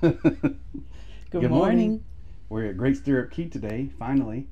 Good, Good morning. morning. We're at Great Stirrup Cay today, finally,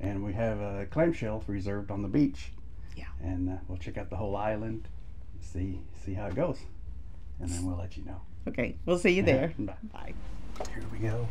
and we have a clamshell reserved on the beach. Yeah. And uh, we'll check out the whole island, see see how it goes, and then we'll let you know. Okay, we'll see you there. Bye. Bye. Here we go.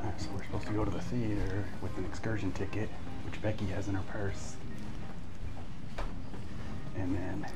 Alright, so we're supposed to go to the theater with an excursion ticket, which Becky has in her purse. And then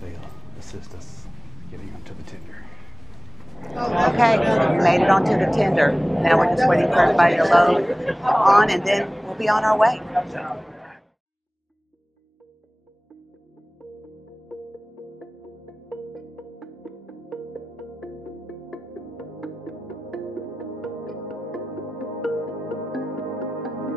they'll assist us getting onto the tender. Okay, we made it onto the tender. Now we're just waiting for everybody to load on, and then we'll be on our way.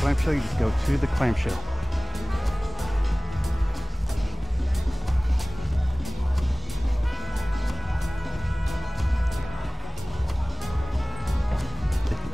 Clamshell, you just go to the clamshell.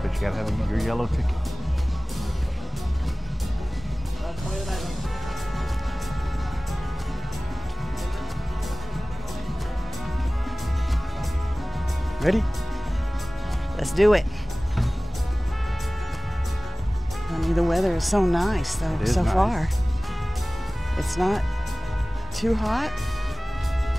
But you gotta have your yellow ticket. Ready? Let's do it. Is so nice though, is so nice. far. It's not too hot,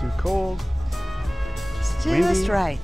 Too cold. it's just Windy. right.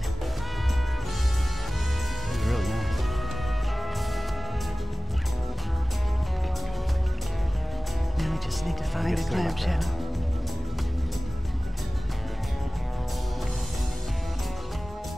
It's really nice. Now we just need to find a guess they're like clamshell.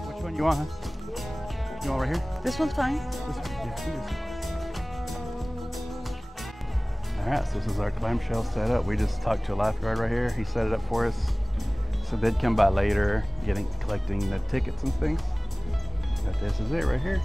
Which one you want, huh? You want right here? This one's fine. This So this is our clamshell setup. We just talked to a lifeguard right here. He set it up for us. So they'd come by later, getting collecting the tickets and things. But this is it right here.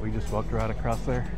We just walked right across there.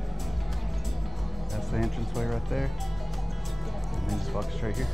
That's the entranceway right there. And then just walk straight here.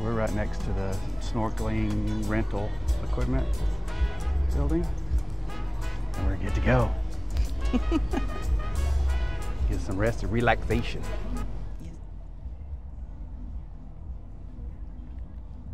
We're right next to the snorkeling rental equipment building. And we're good to go. Get some rest and relaxation.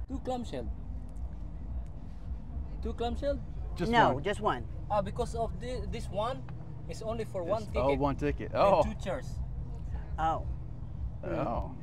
Two clamshell. Two clamshell? Just no, one. just one. Uh, because of the, this one, it's only for one ticket. Oh, one ticket. and Oh, two chairs. Oh, oh.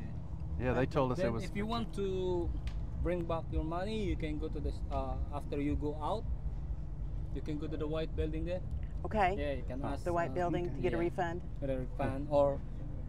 Yeah, they told us Then it was. if you want to bring back your money, you can go to this uh, after you go out. You can go to the white building there. Okay. Yeah, you can ask The white uh, building to get a refund. Get a refund or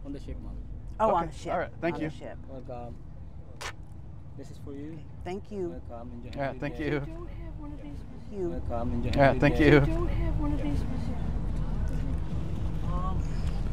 on the ship, ma'am. Oh, on the ship. all right, thank on you. The ship. Welcome. This is for you. Thank you. Welcome. Enjoy Yeah, holiday. thank you. don't have one of these with you. You. Welcome. Enjoy Yeah, thank holiday. you. Don't have one of these with you. Um,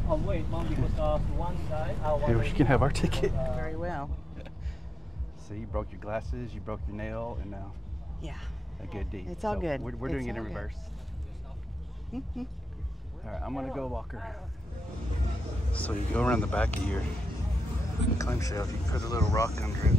oh wait, mom, because uh, one guy. Uh, one Hey, we lady, can have our ticket. uh, Very well. See, you broke your glasses, you broke your nail, and now Yeah. a good deed. It's all good. We're, we're It's doing it in all good. reverse. all right, I'm gonna go walk around. So you go around the back of your clamshell. You put a little rock under it.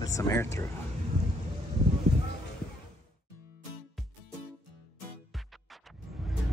Let some air through.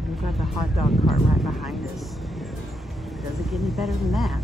We've got the hot dog cart right behind us. Doesn't get any better than that.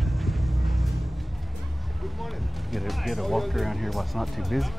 Get a get a walk around here while it's not too busy.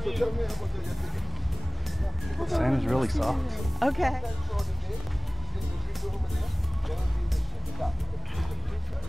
Santa's really soft. Okay.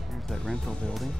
Here's that rental building.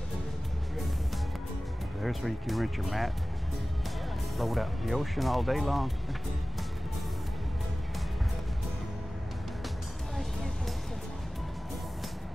There's where you can rent your mat. Load out in the ocean all day long.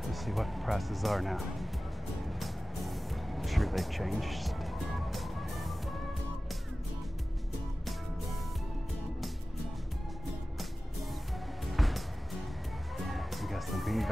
Let's see what the prices are now. I'm sure they've changed.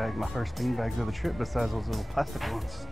Bag, my first bean bags of the trip besides those little plastic ones.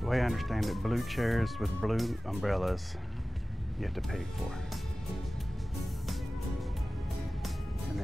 The way I understand it, blue chairs with blue umbrellas you have to pay for.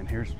Here's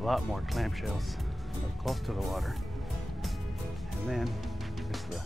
a lot more clamshells up close to the water. And then it's the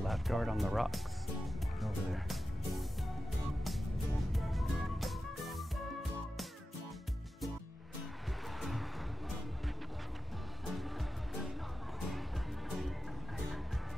lifeguard on the rocks over there.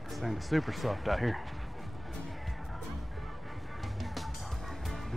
Sand is super soft out here.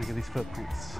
Look at these footprints.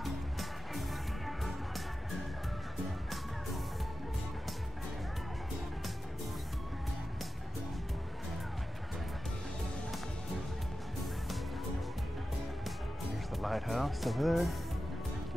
Here's the lighthouse over there.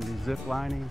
Do zip lining.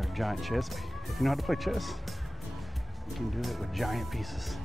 A giant chess. If you know how to play chess, you can do it with giant pieces.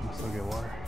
Can still get water.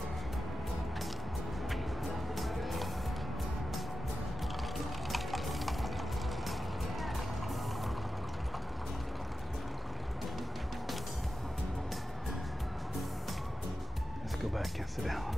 Sit down.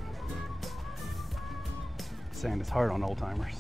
Sand is hard on old timers.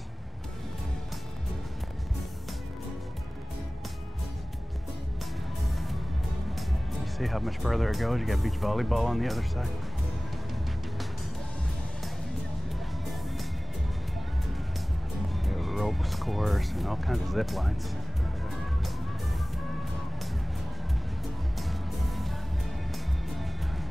You see how much further it goes? You got beach volleyball on the other side. Ropes course and all kinds of zip lines.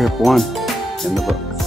Trip one in the books.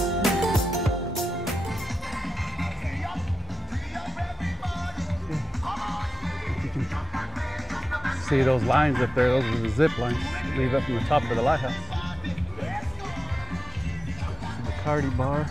See those lines up there, those are the zip lines. Leave up from the top of the lighthouse. The Cardi bar.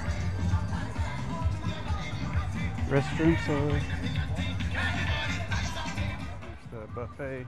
Restroom, so there's the buffet.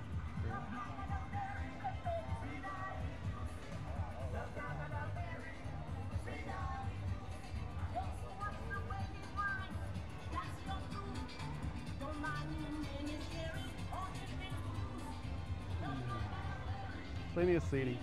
Plenty of seating.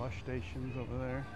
Wash stations over there.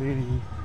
More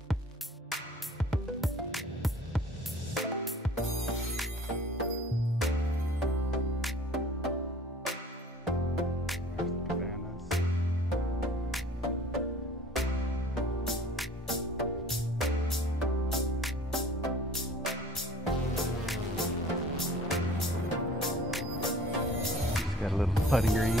got a little putting greens.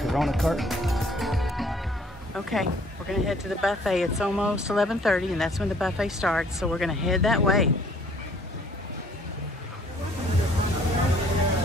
Corona cart. Okay, we're gonna head to the buffet. It's almost 11:30, and that's when the buffet starts. So we're gonna head that way.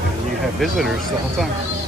And you have visitors the whole time.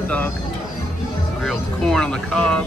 Hot dog, grilled corn on the cob,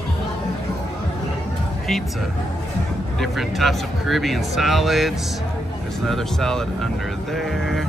pizza, different types of Caribbean salads. There's another salad under there.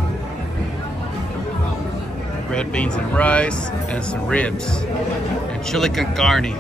Red beans and rice, and some ribs, and chili con carne.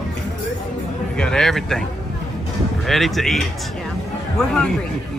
We got everything ready to eat. Yeah, we're hungry.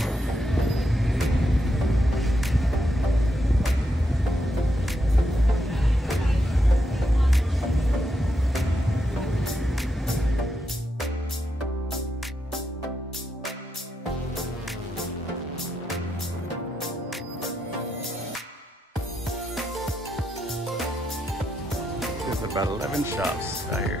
about 11 shops out here.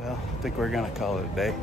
Well, I think we're gonna call it a day.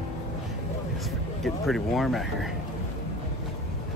It's getting pretty warm out here.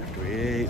After we ate,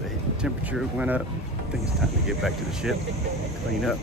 the temperature went up I think it's time to get back to the ship, clean up,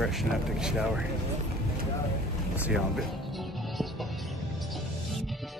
freshen up, take a shower. See y'all in a bit.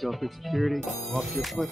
Through security, walk your foot.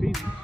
Easy peasy.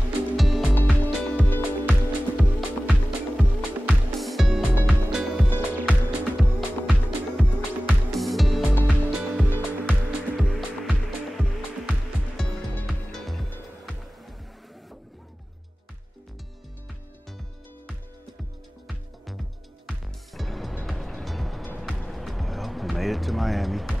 Made it to Miami.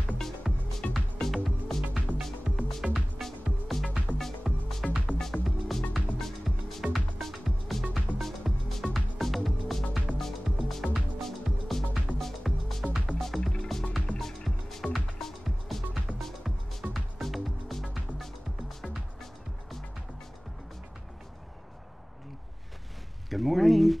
Good morning. Morning.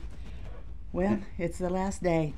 Well, it's the last day.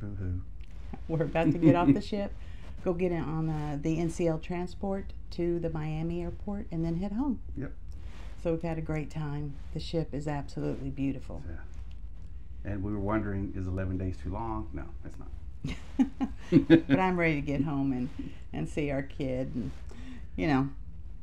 Boo-hoo. We're about to get off the ship, go get it on uh, the NCL transport to the Miami airport, and then head home. Yep. So we've had a great time. The ship is absolutely beautiful. Yeah. And we were wondering, is 11 days too long? No, it's not. but I'm ready to get home and, and see our kid and, you know,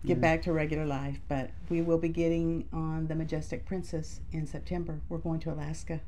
get Yeah. back to regular life. But we will be getting on the Majestic Princess in September. We're going to Alaska.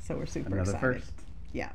So we're super Another excited. first. Yeah.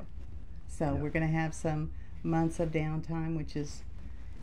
So Yeah. we're going to have some months of downtime, which is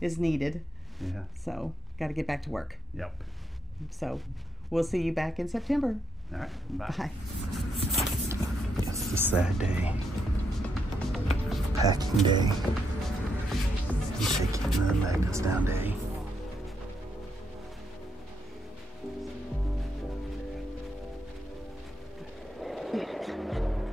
is needed. Yeah. So got to get back to work. Yep. So we'll see you back in September. All right. Bye. Bye. It's a sad day. Packing day. And taking the Magnus down day.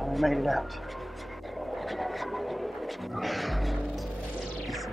Finally made it out. See,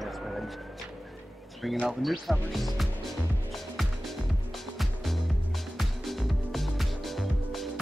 that's right. Bringing all the newcomers.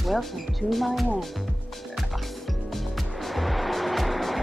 Welcome to Miami.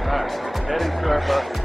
Alright, heading to our bus.